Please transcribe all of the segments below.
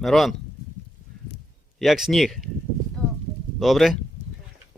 Мирон, як сніг? Добре. Добре?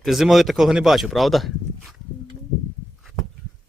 Ти зимою такого не бачив, правда?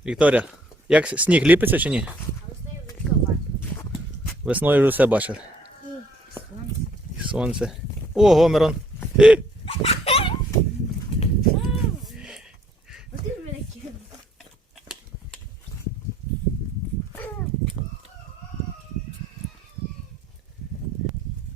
Вікторія, як сніг ліпиться чи ні? Весною вже все бачили. Весною вже все бачили. Сонце. І сонце. Ого, Мирон.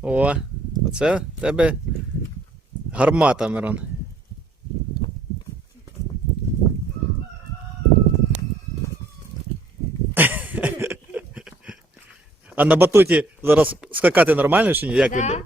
О, оце в тебе гармата, Мирон. А на батуті зараз скакати нормально чи ні? Як Да. ви?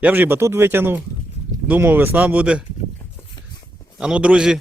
Я вже і батут витягнув. Думав, весна буде. А ну, друзі,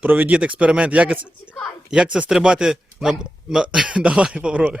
проведіть експеримент. Як, як це стрибати на. на... Давай попробуй.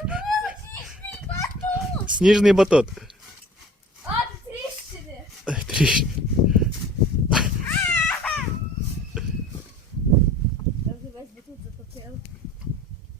Сніжний батут. А, тріщини. Тріщ. Я вже весь батут затопив.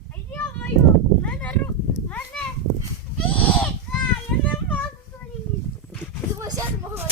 А йо-моє, мене ру... Мене... Іка, я не можу залізти. Думаю, я не могла.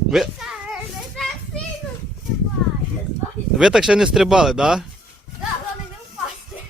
Ви, так ви так ще не стрибали, да? Да, головне не впасти.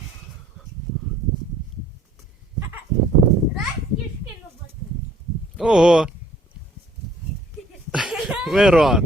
Раз і скину батут. Ого. Мирон.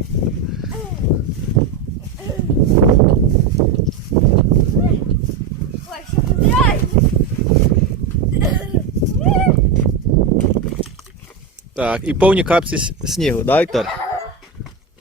Так, і повні капці снігу, да, Віктор?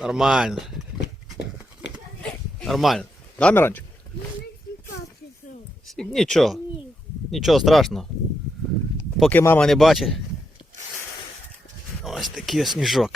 Нормально. Нормально. Да, Мирончик? Сніг- Нічого, нічого страшного. Поки мама не бачить. Ось такий ось сніжок.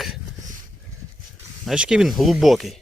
Знаєш, який він глибокий.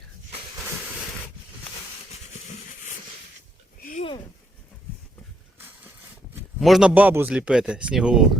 Можна бабу зліпити снігову.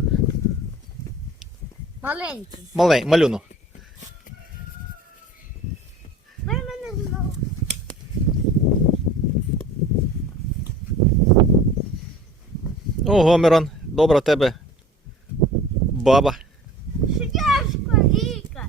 Маленький. Малень, малюну. Дай мене знову. Ого, Мирон, добра тебе баба. Тяжко, Віка.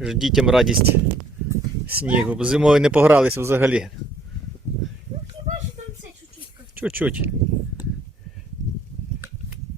Ж дітям радість снігу, бо зимою не погралися взагалі. Ну хіба що там все чуть-чуть Чуть-чуть.